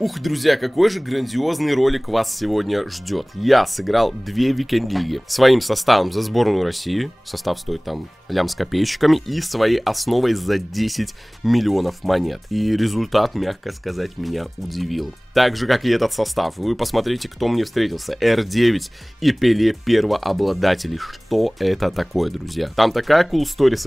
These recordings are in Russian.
Ух, друзья, какой же грандиозный ролик вас сегодня ждет. Я сыграл две викенд-лиги. Своим составом за сборную России. Состав стоит там лям с копеечками. И своей основой за 10 миллионов монет. И результат, мягко сказать, меня удивил. Так же, как и этот состав. Вы посмотрите, кто мне встретился. R9 и Пеле первообладатели. Что это такое, друзья? Там такая cool story с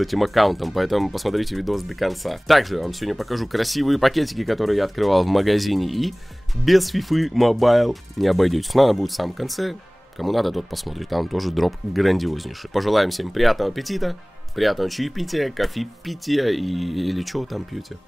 этим аккаунтом, поэтому посмотрите видос до конца. Также я вам сегодня покажу красивые пакетики, которые я открывал в магазине. И без FIFA Mobile не обойдетесь. Надо будет в самом конце. Кому надо, тот посмотрит. Там тоже дроп грандиознейший. Пожелаем всем приятного аппетита, приятного чаепития, кофе-пития и... или что там пьете.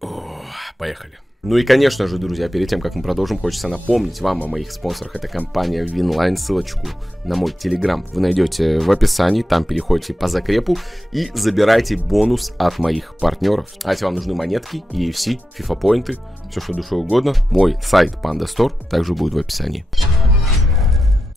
О, поехали. Ну и, конечно же, друзья, перед тем, как мы продолжим, хочется напомнить вам о моих спонсорах. Это компания Winline. Ссылочку на мой телеграм вы найдете в описании. Там переходите по закрепу и забирайте бонус от моих партнеров. А если вам нужны монетки, EFC, FIFA поинты, все что душе угодно, мой сайт Panda Store также будет в описании.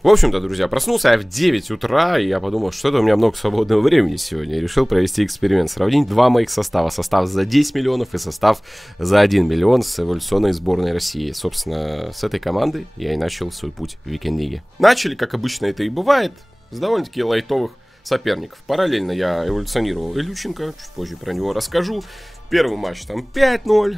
В общем-то, друзья, проснулся я в 9 утра, и я подумал, что это у меня много свободного времени сегодня. И решил провести эксперимент, сравнить два моих состава. Состав за 10 миллионов и состав за 1 миллион с эволюционной сборной России. Собственно, с этой командой я и начал свой путь в Викенд-лиге. Начали, как обычно это и бывает, с довольно-таки лайтовых соперников. Параллельно я эволюционировал Илюченко, чуть позже про него расскажу. Первый матч там 5-0,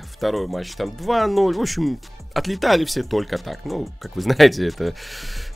второй матч там 2-0. В общем, отлетали все только так. Ну, как вы знаете, это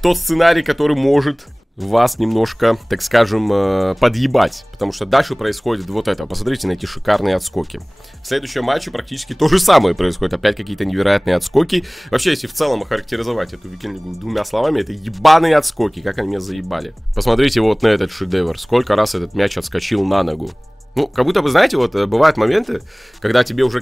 тот сценарий, который может вас немножко, так скажем, э, подъебать. Потому что дальше происходит вот это. Посмотрите на эти шикарные отскоки. В следующем матче практически то же самое происходит. Опять какие-то невероятные отскоки. Вообще, если в целом охарактеризовать эту викингу двумя словами, это ебаные отскоки. Как они меня заебали. Посмотрите вот на этот шедевр. Сколько раз этот мяч отскочил на ногу. Ну, как будто бы, знаете, вот э, бывают моменты, когда тебе уже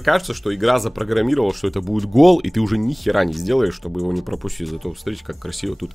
кажется, что игра запрограммировала, что это будет гол, и ты уже ни хера не сделаешь, чтобы его не пропустить. Зато, смотрите, как красиво тут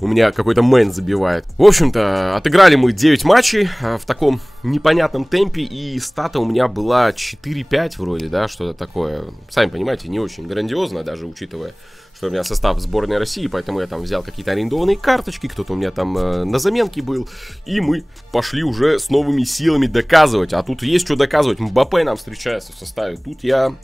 у меня какой-то мэн забивает. В общем-то, отыграли мы 9 матчей а, в таком непонятном темпе, и стата у меня была 4-5 вроде, да, что-то такое. Сами понимаете, не очень грандиозно, даже учитывая что у меня состав сборной России, поэтому я там взял какие-то арендованные карточки, кто-то у меня там э, на заменке был, и мы пошли уже с новыми силами доказывать. А тут есть что доказывать. Мбаппе нам встречается в составе. Тут я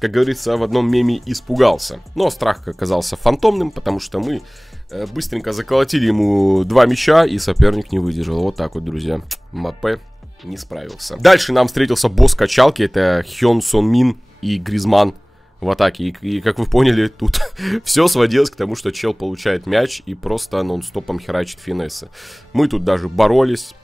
как говорится, в одном меме испугался. Но страх оказался фантомным, потому что мы э, быстренько заколотили ему два мяча, и соперник не выдержал. Вот так вот, друзья. Мапе не справился. Дальше нам встретился босс качалки, это Хён Сон Мин и Гризман в атаке. И, и как вы поняли, тут все сводилось к тому, что чел получает мяч и просто нон-стопом херачит финессы. Мы тут даже боролись,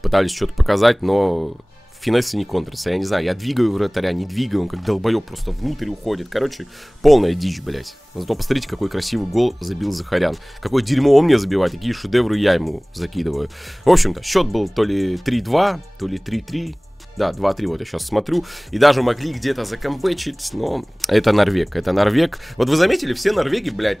пытались что-то показать, но финессы не контрятся. Я не знаю, я двигаю вратаря, не двигаю, он как долбоеб просто внутрь уходит. Короче, полная дичь, блядь. Зато посмотрите, какой красивый гол забил Захарян. Какое дерьмо он мне забивает, какие шедевры я ему закидываю. В общем-то, счет был то ли 3-2, то ли 3-3. Да, 2-3 вот я сейчас смотрю. И даже могли где-то закомбечить, но это Норвег, это Норвег. Вот вы заметили, все норвеги, блядь,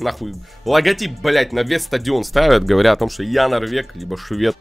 нахуй, логотип, блядь, на весь стадион ставят, говоря о том, что я норвег, либо швед.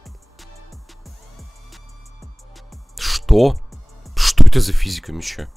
Что? Что это за физика мяча?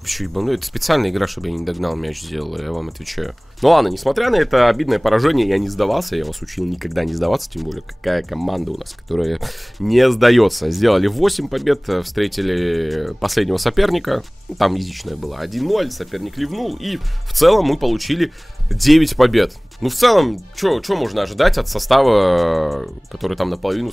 Вообще ебану, это специальная игра, чтобы я не догнал мяч сделал, я вам отвечаю. Ну ладно, несмотря на это обидное поражение, я не сдавался, я вас учил никогда не сдаваться, тем более какая команда у нас, которая не сдается. Сделали 8 побед, встретили последнего соперника, ну, там язычная была 1-0, соперник ливнул, и в целом мы получили 9 побед. Ну, в целом, что можно ожидать от состава, который там наполовину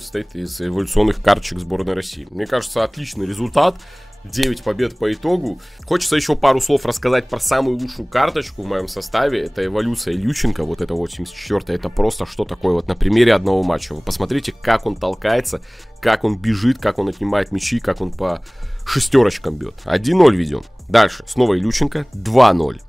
состоит из эволюционных карточек сборной России? Мне кажется, отличный результат. 9 побед по итогу. Хочется еще пару слов рассказать про самую лучшую карточку в моем составе. Это эволюция Люченко, вот это 84 Это просто что такое? Вот на примере одного матча. Вы посмотрите, как он толкается, как он бежит, как он отнимает мячи, как он по шестерочкам бьет. 1-0 ведем. Дальше, снова Илюченко, 2-0.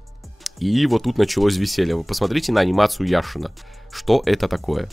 И вот тут началось веселье. Вы посмотрите на анимацию Яшина. Что это такое?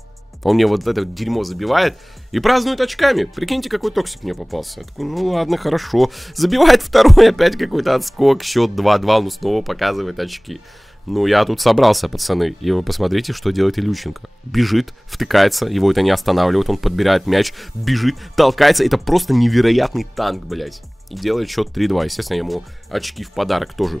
Он мне вот это дерьмо забивает и празднует очками. Прикиньте, какой toxic мне попался. Я такой, ну ладно, хорошо. Забивает второй, опять какой-то отскок. Счет 2-2, ну снова показывает очки. Ну, я тут собрался, пацаны. И вы посмотрите, что делает Илюченко. Бежит, втыкается, его это не останавливает, он подбирает мяч, бежит, толкается. Это просто невероятный танк, блядь. и делает счет 3-2. Естественно, ему очки в подарок тоже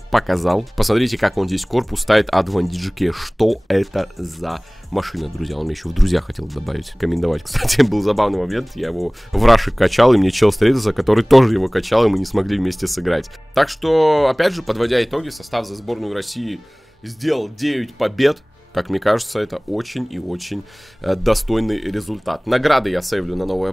показал. Посмотрите, как он здесь корпус ставит A2 DGK. Что это за машина, друзья? Он мне еще в друзья хотел добавить, комендовать. Кстати, был забавный момент. Я его в Раши качал, и мне чел встретился, который тоже его качал, и мы не смогли вместе сыграть. Так что, опять же, подводя итоги, состав за сборную России сделал 9 побед, как мне кажется, это очень и очень э, достойный результат. Награды я сейвлю на новое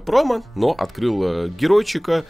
промо, но открыл э, геройчика.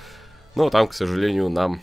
Но там, к сожалению, нам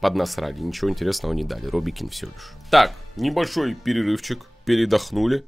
под нас ради. Ничего интересного не дали. Робикин все лишь. Так, небольшой перерывчик. Передохнули.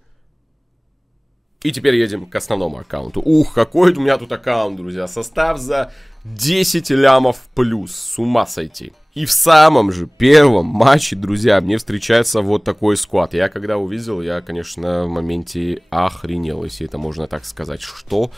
И теперь едем к основному аккаунту. Ух, какой у меня тут аккаунт, друзья. Состав за 10 лямов плюс. С ума сойти. И в самом же первом матче, друзья, мне встречается вот такой склад. Я когда увидел, я, конечно, в моменте охренел, если это можно так сказать. Что?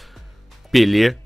Пеле,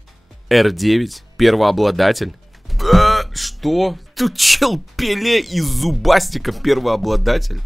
R9, первообладатель. Что? Тут чел Пеле из Зубастика первообладатель?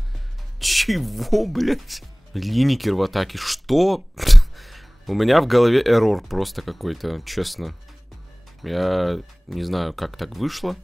Чего, блядь? Линикер в атаке. Что? У меня в голове эррор просто какой-то, честно. Я не знаю, как так вышло.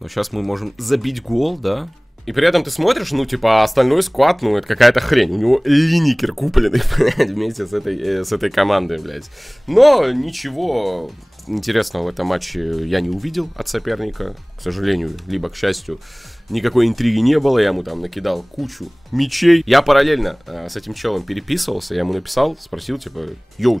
Но сейчас мы можем забить гол, да? И при этом ты смотришь, ну, типа, остальной склад, ну, это какая-то хрень. У него линикер купленный, блядь, вместе с этой, э, с этой командой, блядь. Но ничего интересного в этом матче я не увидел от соперника. К сожалению, либо к счастью, никакой интриги не было. Я ему там накидал кучу мечей. Я параллельно э, с этим челом переписывался. Я ему написал, спросил, типа, йоу,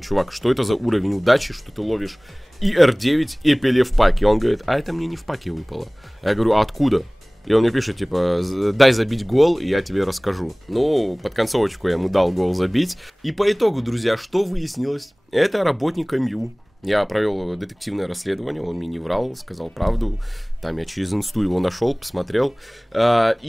чувак, что это за уровень удачи, что ты ловишь и R9, и Пеле в паке. Он говорит, а это мне не в паке выпало. Я говорю, а откуда? И он мне пишет, типа, дай забить гол, и я тебе расскажу. Ну, под концовочку я ему дал гол забить. И по итогу, друзья, что выяснилось? Это работник МЮ. Я провел детективное расследование, он мне не врал, сказал правду. Там я через инсту его нашел, посмотрел. А, и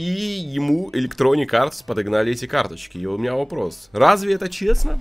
ему Electronic Arts подогнали эти карточки. И у меня вопрос. Разве это честно?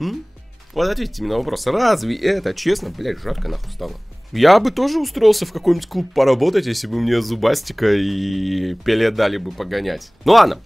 М? Вот ответьте мне на вопрос. Разве это честно? Блять, жарко нахуй стало. Я бы тоже устроился в какой-нибудь клуб поработать, если бы мне Зубастика и Пеле дали бы погонять. Ну ладно.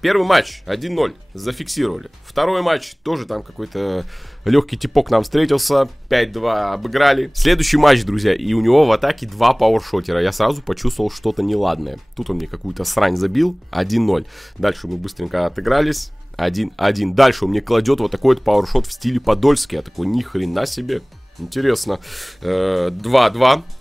Первый матч 1-0 зафиксировали. Второй матч тоже там какой-то легкий типок нам встретился. 5-2 обыграли. Следующий матч, друзья. И у него в атаке два пауэршотера. Я сразу почувствовал что-то неладное. Тут он мне какую-то срань забил. 1-0. Дальше мы быстренько отыгрались. 1-1. Дальше он мне кладет вот такой вот пауэршот в стиле Подольский. Я такой, ни хрена себе. Интересно. 2-2.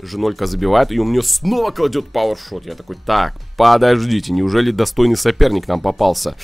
Э, Женолька забивает. И он мне снова кладет пауэршот. Я такой, так, подождите. Неужели достойный соперник нам попался?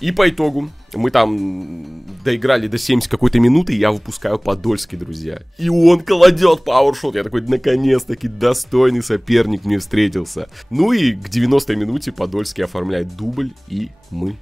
И по итогу мы там доиграли до 70 какой-то минуты, и я выпускаю Подольский, друзья. И он кладет пауэршот. Я такой, наконец-таки достойный соперник мне встретился. Ну и к 90 минуте Подольский оформляет дубль, и мы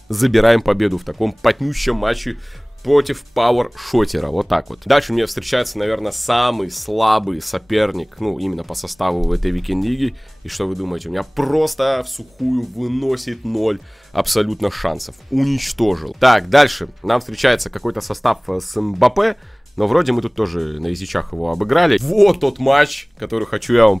забираем победу в таком потнющем матче против Power Шотера. Вот так вот. Дальше мне встречается, наверное, самый слабый соперник, ну, именно по составу в этой викенд-лиге. И что вы думаете? У меня просто в сухую выносит ноль абсолютно шансов. Уничтожил. Так, дальше. Нам встречается какой-то состав с МБП. Но вроде мы тут тоже на язычах его обыграли. Вот тот матч, который хочу я вам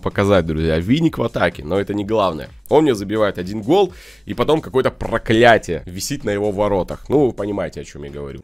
показать, друзья. Виник в атаке, но это не главное. Он мне забивает один гол, и потом какое-то проклятие висит на его воротах. Ну, вы понимаете, о чем я говорю.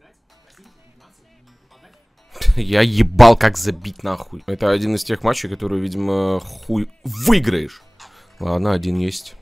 Я ебал, как забить нахуй. Это один из тех матчей, которые, видимо, хуй выиграешь. Ладно, один есть.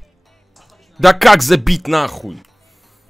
Да как забить нахуй?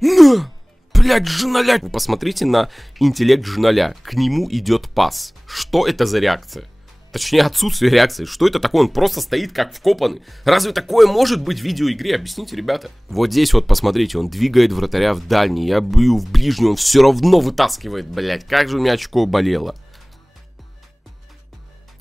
На! Блять, женоля! Вы посмотрите на интеллект женоля. К нему идет пас. Что это за реакция? Точнее, отсутствие реакции. Что это такое? Он просто стоит как вкопанный. Разве такое может быть в видеоигре? Объясните, ребята. Вот здесь вот, посмотрите, он двигает вратаря в дальний. Я бью в ближний, он все равно вытаскивает, блядь. Как же у меня очко болело.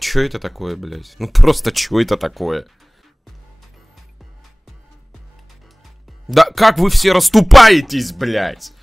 Че это такое, блядь? Ну просто что это такое? Да как вы все расступаетесь, блядь?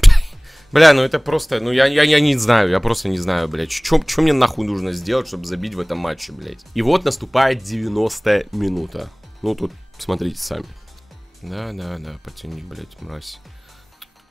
Бля, ну это просто, ну я, я, я не знаю, я просто не знаю, блядь, что мне нахуй нужно сделать, чтобы забить в этом матче, блядь. И вот наступает 90 минута. Ну тут, смотрите сами. Да, да, да, потяни, блядь, мразь.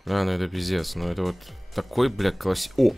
Да, ну это пиздец, ну это вот такой, блядь, класс... О!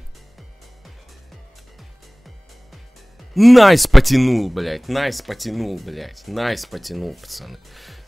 Nice потянул, блядь, nice потянул, блядь, nice потянул, пацаны.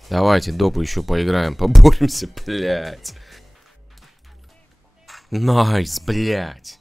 Давайте, допу еще поиграем, поборемся, блядь. Nice, блядь.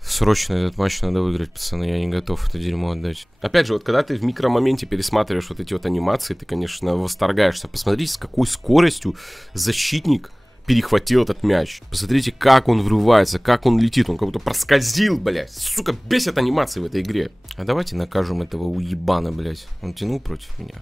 Срочно этот матч надо выиграть, пацаны, я не готов это дерьмо отдать. Опять же, вот когда ты в микромоменте пересматриваешь вот эти вот анимации, ты, конечно, восторгаешься. Посмотрите, с какой скоростью защитник перехватил этот мяч. Посмотрите, как он врывается, как он летит. Он как будто проскользил, блядь. Сука, бесит анимации в этой игре. А давайте накажем этого уебана, блядь. Он тянул против меня.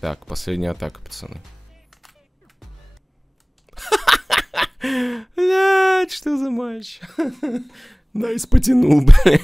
Так, последняя атака, пацаны. Блядь, что за матч? Nice потянул, блядь.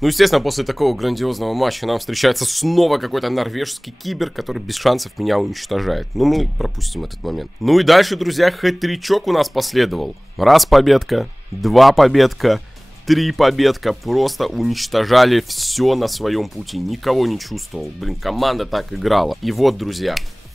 Ну, естественно, после такого грандиозного матча нам встречается снова какой-то норвежский кибер, который без шансов меня уничтожает. Ну, мы пропустим этот момент. Ну и дальше, друзья, хэт-тричок у нас последовал. Раз победка, два победка, три победка. Просто уничтожали все на своем пути. Никого не чувствовал. Блин, команда так играла. И вот, друзья,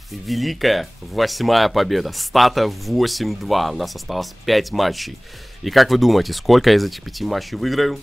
великая восьмая победа. Стата 8-2. У нас осталось 5 матчей. И как вы думаете, сколько из этих 5 матчей выиграю?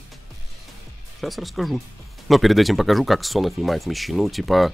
Сейчас расскажу. Но перед этим покажу, как Сон отнимает мячи. Ну, типа,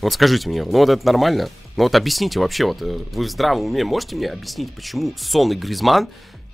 вот скажите мне, ну вот это нормально? Ну вот объясните вообще, вот э, вы в здравом уме можете мне объяснить, почему Сон и Гризман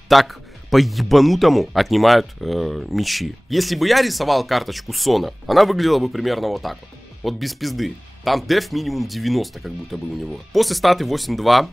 так по-ебанутому отнимают э, мячи? Если бы я рисовал карточку Сона, она выглядела бы примерно вот так вот. Вот без пизды. Там деф минимум 90 как будто бы у него. После статы 8-2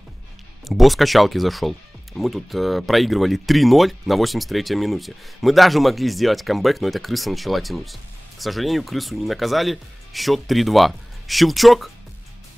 босс качалки зашел. Мы тут э, проигрывали 3-0 на 83-й минуте. Мы даже могли сделать камбэк, но эта крыса начала тянуть. К сожалению, крысу не наказали. Счет 3-2. Щелчок.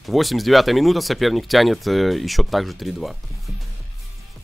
89-я минута. Соперник тянет э, и счет также 3-2.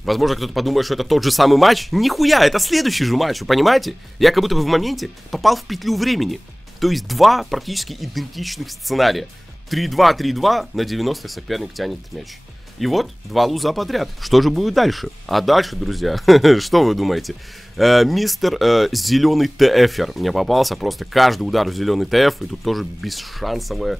Возможно, кто-то подумает, что это тот же самый матч. Нихуя, это следующий же матч, вы понимаете? Я как будто бы в моменте попал в петлю времени. То есть два практически идентичных сценария. 3-2, 3-2, на 90-й соперник тянет мяч. И вот, два луза подряд. Что же будет дальше? А дальше, друзья, что вы думаете? Э, мистер э, Зеленый ТФер мне попался. Просто каждый удар в зеленый ТФ. И тут тоже бесшансовое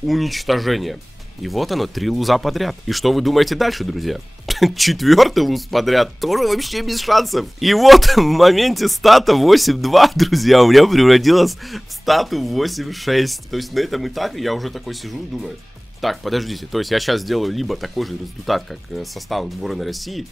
уничтожение. И вот оно, три луза подряд. И что вы думаете дальше, друзья? Четвертый луз подряд, тоже вообще без шансов. И вот в моменте стата 8-2, друзья, у меня превратилось в стату 8-6. То есть на этом этапе я уже такой сижу и думаю, так, подождите, то есть я сейчас сделаю либо такой же результат, как э, состав сборной России,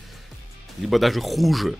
либо даже хуже.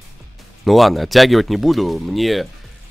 Ну ладно, оттягивать не буду, мне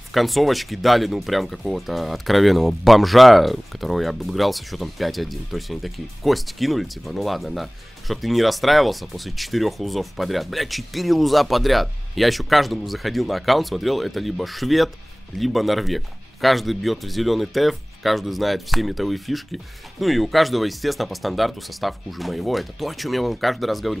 в концовочке дали, ну, прям какого-то откровенного бомжа, которого я обыграл со счетом 5-1. То есть они такие кости кинули, типа, ну ладно, на, чтобы ты не расстраивался после четырех лузов подряд. Бля, четыре луза подряд. Я еще каждому заходил на аккаунт, смотрел, это либо швед, либо норвег. Каждый бьет в зеленый ТФ, каждый знает все метовые фишки. Ну и у каждого, естественно, по стандарту состав хуже моего. Это то, о чем я вам каждый раз говорю.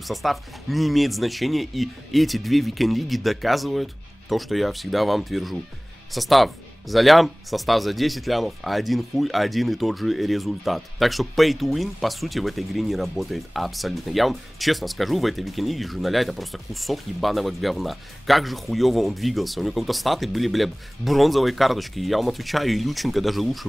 Состав не имеет значения, и эти две викенд-лиги доказывают то, что я всегда вам твержу. Состав за лям, состав за 10 лямов, а один хуй, один и тот же результат. Так что pay to win, по сути, в этой игре не работает абсолютно. Я вам честно скажу, в этой викинге Жуналя это просто кусок ебаного говна. Как же хуево он двигался. У него как-то статы были, бля, бронзовые карточки. Я вам отвечаю, Илюченко даже лучше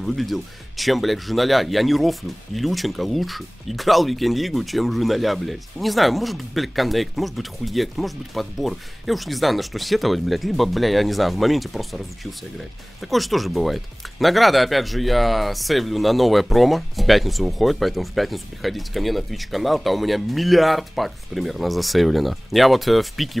выглядел, чем, блядь, Жуналя. Я не рофлю. Илюченко лучше играл в викинг-лигу, чем Жуналя, блядь. Не знаю, может быть, блядь, коннект, может быть, хуект, может быть, подбор. Я уж не знаю, на что сетовать, блядь. Либо, бля, я не знаю, в моменте просто разучился играть. Такое же тоже бывает. Награда, опять же, я сейвлю на новое промо. В пятницу уходит, поэтому в пятницу приходите ко мне на Twitch канал. Там у меня миллиард паков примерно засейвлено. Я вот э, в пике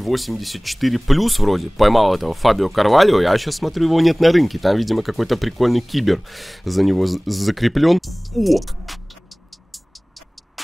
84 плюс вроде поймал этого Фабио Карвалио. Я сейчас смотрю, его нет на рынке. Там, видимо, какой-то прикольный кибер за него закреплен. О!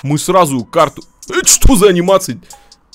Мы сразу карту... Это что за анимация?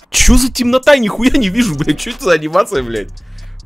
Что за темнота? Нихуя не вижу, блядь. Что это за анимация, блядь?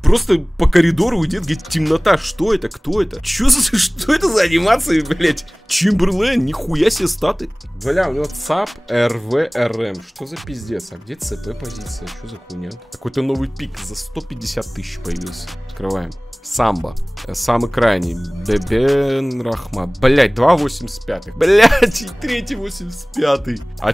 Просто по коридору идет, говорит, темнота. Что это? Кто это? Чё за... Что это за анимации, блядь? Чимберлен, нихуя себе статы. Бля, у него ЦАП, РВ, РМ. Что за пиздец? А где ЦП позиция? Что за хуйня? Какой-то новый пик за 150 тысяч появился. Открываем. Самбо. Самый крайний. Бебен Рахма. Блять, 2,85. Блять, третий 85. А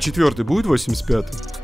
четвертый будет 85?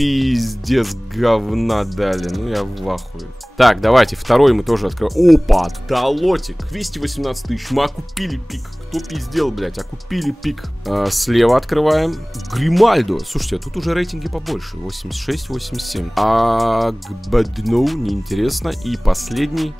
Пиздец, говна дали. Ну, я в ахуе. Так, давайте, второй мы тоже откроем. Опа, долотик. 218 тысяч. Мы окупили пик. Кто пиздел, блядь? Окупили пик. А, слева открываем. Гримальдо. Слушайте, а тут уже рейтинги побольше. 86, 87. А Гбадноу, неинтересно. И последний.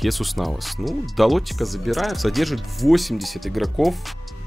Хесус Навас. Ну, Долотика забираем. Содержит 80 игроков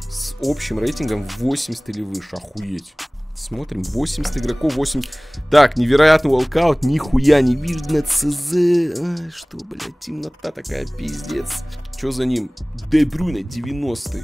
с общим рейтингом 80 или выше. Охуеть. Смотрим, 80 игроков, 8... Так, невероятный волкаут, нихуя не видно, ЦЗ... А, что, блядь, темнота такая, пиздец. Что за ним? Де Брюне, 90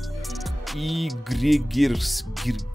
И Грегерс...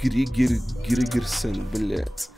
Грегер... Грегерсен, блядь.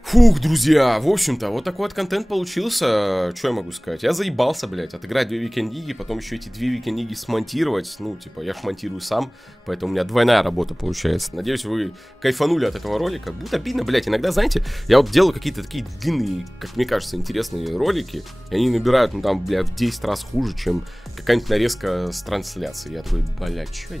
Фух, друзья, в общем-то, вот такой вот контент получился, что я могу сказать, я заебался, блядь, отыграть две викенд-лиги, потом еще эти две викенд-лиги смонтировать, ну, типа, я ж монтирую сам, поэтому у меня двойная работа получается, надеюсь, вы кайфанули от этого ролика, будет обидно, блядь, иногда, знаете, я вот делаю какие-то такие длинные, как мне кажется, интересные ролики, и они набирают, ну, там, бля, в 10 раз хуже, чем какая-нибудь нарезка с трансляции, я такой, блядь, что я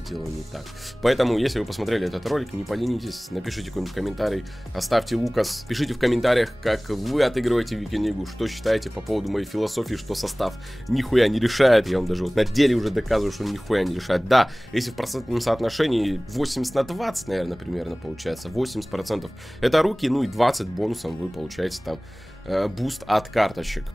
делаю не так, поэтому, если вы посмотрели этот ролик, не поленитесь, напишите какой-нибудь комментарий, оставьте Лукас, пишите в комментариях, как вы отыгрываете Викинигу, что считаете по поводу моей философии, что состав нихуя не решает. Я вам даже вот на деле уже доказываю, что он нихуя не решает. Да, если в процентном соотношении 80 на 20, наверное, примерно получается, 80% это руки, ну и 20 бонусом вы получаете там э, буст от карточек.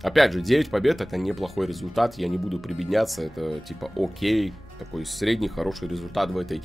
Опять же, 9 побед это неплохой результат, я не буду прибедняться, это типа окей, такой средний хороший результат в этой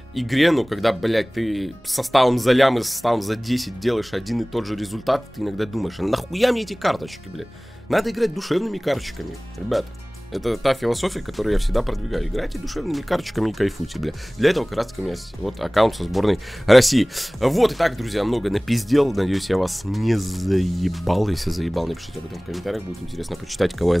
игре, но когда, блядь, ты составом за лям и составом за 10 делаешь один и тот же результат, ты иногда думаешь, а нахуя мне эти карточки, блядь? Надо играть душевными карточками, ребят. Это та философия, которую я всегда продвигаю. Играйте душевными карточками и кайфуйте, бля. Для этого как раз у меня есть вот аккаунт со сборной России. Вот и так, друзья, много напиздел. Надеюсь, я вас не заебал. Если заебал, напишите об этом в комментариях. Будет интересно почитать, кого я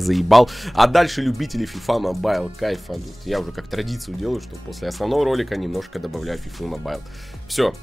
заебал. А дальше любители FIFA Mobile кайфа. Я уже как традицию делаю, что после основного ролика немножко добавляю FIFA Mobile. Все.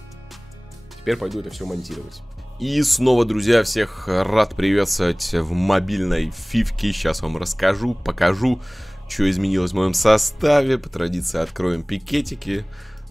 Теперь пойду это все монтировать. И снова, друзья, всех рад приветствовать в мобильной фивке. Сейчас вам расскажу, покажу, что изменилось в моем составе. По традиции откроем пикетики,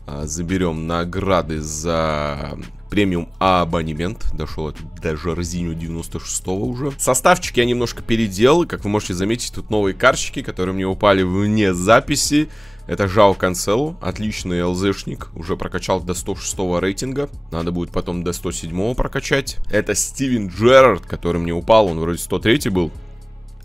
а, заберем награды за премиум абонемент. Дошел даже резину 96 уже. Составчик я немножко переделал. Как вы можете заметить, тут новые карточки, которые мне упали вне записи. Это Жао Канцелу, отличный ЛЗшник, уже прокачал до 106 рейтинга, надо будет потом до 107 прокачать. Это Стивен Джерард, который мне упал, он вроде 103 был,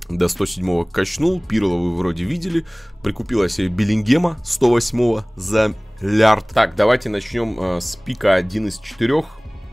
до 107 качнул, Пирла вы вроде видели, прикупила себе Беллингема 108 за лярд. Так, давайте начнем э, с пика 1 из 4,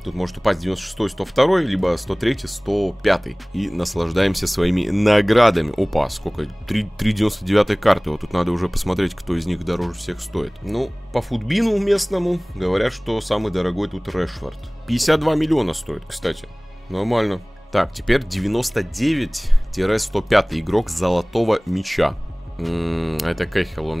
Тут может упасть 96 102 либо 103 105 И наслаждаемся своими наградами. Опа, сколько? 3,99 карты. Вот тут надо уже посмотреть, кто из них дороже всех стоит. Ну, по футбину местному говорят, что самый дорогой тут Решфорд. 52 миллиона стоит, кстати. Нормально. Так, теперь 99-105 игрок золотого меча. М -м, это Кэхел, он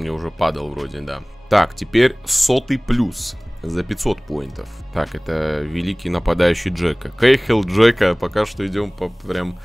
мне уже падал вроде, да. Так, теперь сотый плюс за 500 поинтов. Так, это великий нападающий Джека. Кейхел Джека, пока что идем по прям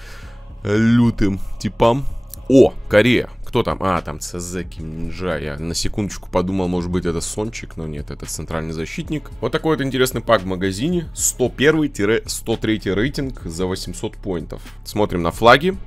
лютым типам. О, Корея. Кто там? А, там ЦЗ Кимнинджа. Я на секундочку подумал, может быть, это Сончик, но нет, это центральный защитник. Вот такой вот интересный пак в магазине. 101-103 рейтинг за 800 поинтов. Смотрим на флаги.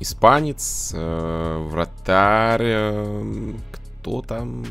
Испанец, э, вратарь, э, кто там,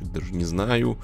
чуть даже не знаю.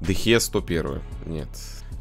Дехе 101. Нет.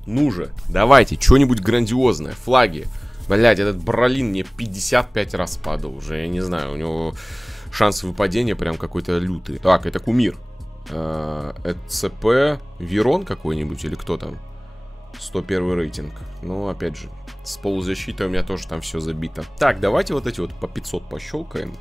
Ну же, давайте, что-нибудь грандиозное. Флаги. Блять, этот Бролин мне 55 раз падал уже. Я не знаю, у него шанс выпадения прям какой-то лютый. Так, это кумир. Э, ЦП Верон какой-нибудь или кто там? 101 рейтинг. Ну, опять же, с полузащитой у меня тоже там все забито. Так, давайте вот эти вот по 500 пощелкаем.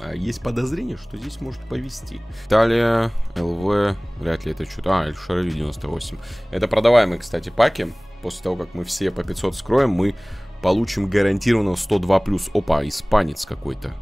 А, есть подозрение, что здесь может повести. Италия, ЛВ, вряд ли это что-то... А, Эльшарави 98. Это продаваемые, кстати, паки. После того, как мы все по 500 скроем, мы получим гарантированно 102 плюс. Опа, испанец какой-то.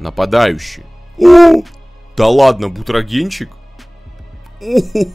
Нападающий. О! Да ладно, бутрогенчик? О,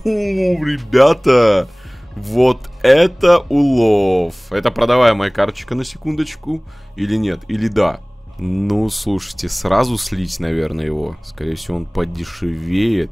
ребята! Вот это улов. Это продаваемая карточка на секундочку. Или нет? Или да? Ну, слушайте, сразу слить, наверное, его. Скорее всего, он подешевеет.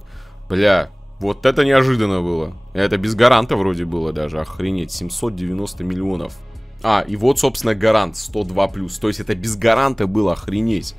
Бля, вот это неожиданно было. Это без гаранта вроде было даже. Охренеть, 790 миллионов. А, и вот, собственно, гарант 102 плюс. То есть это без гаранта было, охренеть.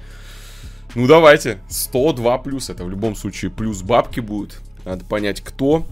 Ну, давайте. 102 плюс. Это в любом случае плюс бабки будут. Надо понять, кто.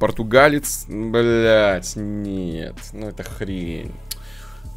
Португалец. Блять, нет. Ну, это хрень.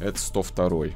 Это 102.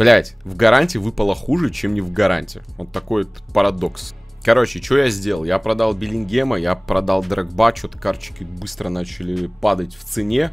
Блять, в гаранте выпало хуже, чем не в гаранте. Вот такой вот парадокс. Короче, что я сделал? Я продал Беллингема, я продал Драгба, что-то карточки быстро начали падать в цене.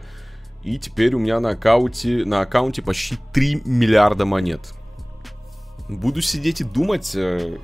И теперь у меня на аккаунте, на аккаунте почти 3 миллиарда монет. Буду сидеть и думать, э,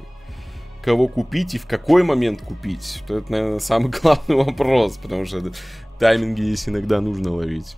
кого купить и в какой момент купить. Это, наверное, самый главный вопрос, потому что тайминги здесь иногда нужно ловить.